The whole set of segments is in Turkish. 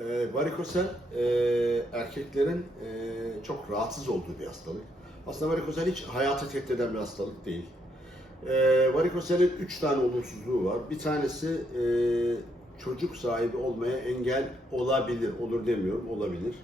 Ee, varikosel e, erkeklerin e, çok rahatsız olduğu bir hastalık. Aslında varikosel hiç hayatı tehdit eden bir hastalık değil. Ee, varikoselin üç tane olumsuzluğu var. Bir tanesi e, çocuk sahibi olmaya engel olabilir. Olur demiyorum, olabilir.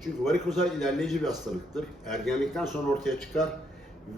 Çünkü varikosel ilerleyici bir hastalıktır. Ergenlikten sonra ortaya çıkar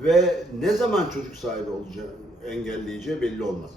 ve ne zaman çocuk sahibi olacağı engelleyeceği belli olmaz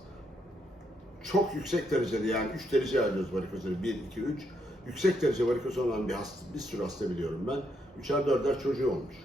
çok yüksek derecede yani 3 derece ayırıyoruz varikoseli 1, 2, 3. Yüksek derece varikoz olan bir hasta, bir sürü hasta biliyorum ben. Üçer dörder çocuğu olmuş.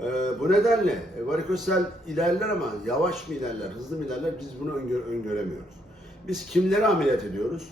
Ee, bu nedenle e, varikosel ilerler ama yavaş mı ilerler, hızlı mı ilerler biz bunu öngö- öngöremiyoruz. Biz kimleri ameliyat ediyoruz?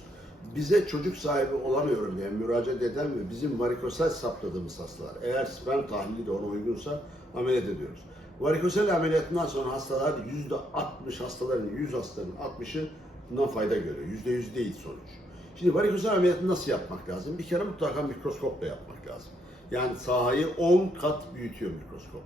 Bize çocuk sahibi olamıyorum diye müracaat eden ve bizim varikosel saptadığımız hastalar. Eğer sperm tahlili de ona uygunsa ameliyat ediyoruz. Varikosel ameliyatından sonra hastalar %60 hastaların, 100 hastaların 60'ı bundan fayda görüyor. %100 değil sonuç. Şimdi varikosel ameliyatını nasıl yapmak lazım? Bir kere mutlaka mikroskopla yapmak lazım. Yani sahayı 10 kat büyütüyor mikroskop.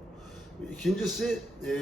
İkincisi e,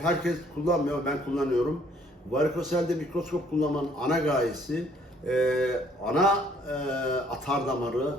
herkes kullanmıyor, ben kullanıyorum. Varikoselde mikroskop kullanmanın ana gayesi e, ana e, atar damarı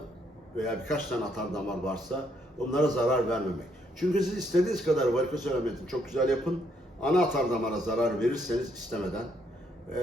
veya birkaç tane atar damar varsa onlara zarar vermemek. Çünkü siz istediğiniz kadar varikosel ameliyatını çok güzel yapın. Ana atar damara zarar verirseniz istemeden e,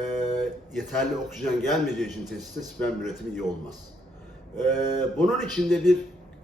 yeterli oksijen gelmeyeceği için tesiste sperm üretimi iyi olmaz. E, bunun içinde bir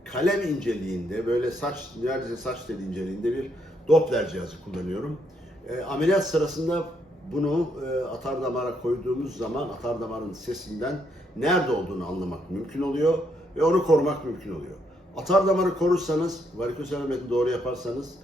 kalem inceliğinde böyle saç neredeyse saç teli inceliğinde bir Doppler cihazı kullanıyorum. E, ameliyat sırasında bunu e, atar damara koyduğumuz zaman atar damarın sesinden nerede olduğunu anlamak mümkün oluyor ve onu korumak mümkün oluyor. Atar damarı korursanız, varikosel ameliyatını doğru yaparsanız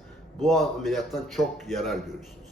bu ameliyattan çok yarar görürsünüz.